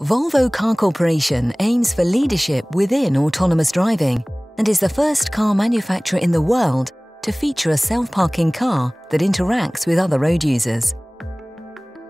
Volvo Car Corporation aims for leadership within autonomous driving and is the first car manufacturer in the world to feature a self-parking car that interacts with other road users.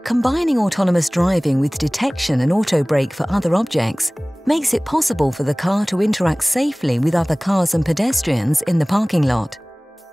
Combining autonomous driving with detection and auto brake for other objects makes it possible for the car to interact safely with other cars and pedestrians in the parking lot.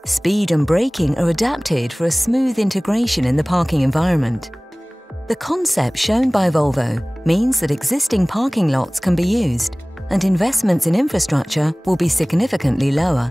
Speed and braking are adapted for a smooth integration in the parking environment. The concept shown by Volvo means that existing parking lots can be used and investments in infrastructure will be significantly lower.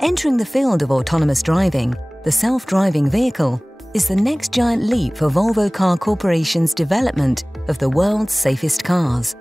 Entering the field of autonomous driving, the self-driving vehicle is the next giant leap for Volvo Car Corporation's development of the world's safest cars.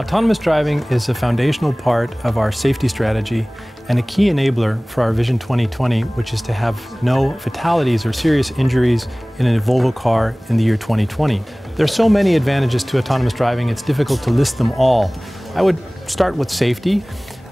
Autonomous driving is a foundational part of our safety strategy and a key enabler for our Vision 2020, which is to have no fatalities or serious injuries in a Volvo car in the year 2020. There are so many advantages to autonomous driving, it's difficult to list them all. I would start with safety.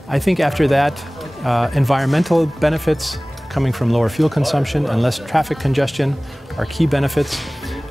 I think after that, uh, environmental benefits coming from lower fuel consumption and less traffic congestion are key benefits,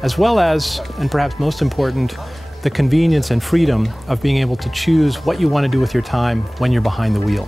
as well as, and perhaps most important, the convenience and freedom of being able to choose what you want to do with your time when you're behind the wheel.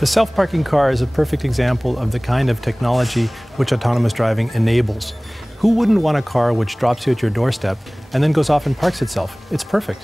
The self-parking car is a perfect example of the kind of technology which autonomous driving enables. Who wouldn't want a car which drops you at your doorstep and then goes off and parks itself? It's perfect.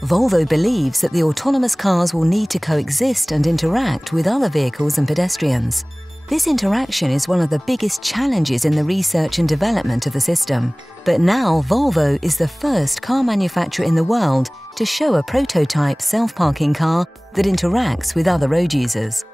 Volvo believes that the autonomous cars will need to coexist and interact with other vehicles and pedestrians. This interaction is one of the biggest challenges in the research and development of the system. But now Volvo is the first car manufacturer in the world to show a prototype self-parking car that interacts with other road users.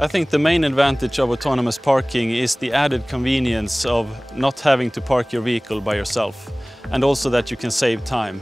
I think the main advantage of autonomous parking is the added convenience of not having to park your vehicle by yourself and also that you can save time.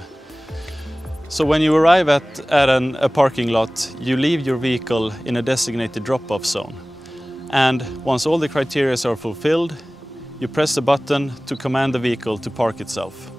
So when you arrive at, at an, a parking lot, you leave your vehicle in a designated drop-off zone. And once all the criteria are fulfilled, you press the button to command the vehicle to park itself.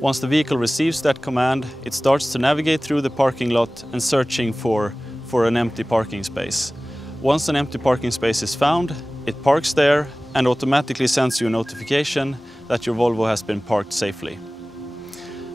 Once the vehicle receives that command, it starts to navigate through the parking lot and searching for, for an empty parking space. Once an empty parking space is found, it parks there and automatically sends you a notification that your Volvo has been parked safely.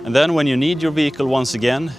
And then when you need your vehicle once again,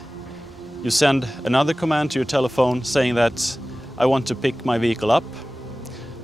you send another command to your telephone saying that I want to pick my vehicle up.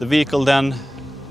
The vehicle then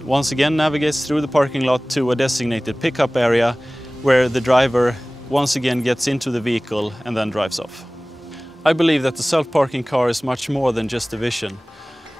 once again navigates through the parking lot to a designated pickup area where the driver once again gets into the vehicle and then drives off. I believe that the self-parking car is much more than just a vision.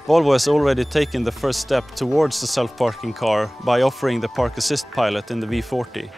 Volvo has already taken the first step towards the self-parking car by offering the Park Assist pilot in the V40.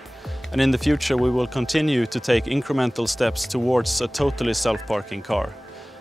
And in the future we will continue to take incremental steps towards a totally self-parking car.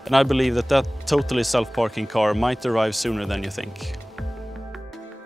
And I believe that that totally self-parking car might arrive sooner than you think.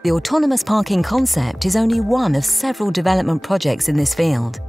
The autonomous parking concept is only one of several development projects in this field.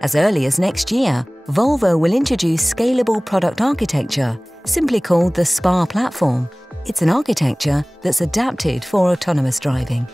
As early as next year, Volvo will introduce scalable product architecture, simply called the SPA platform. It's an architecture that's adapted for autonomous driving.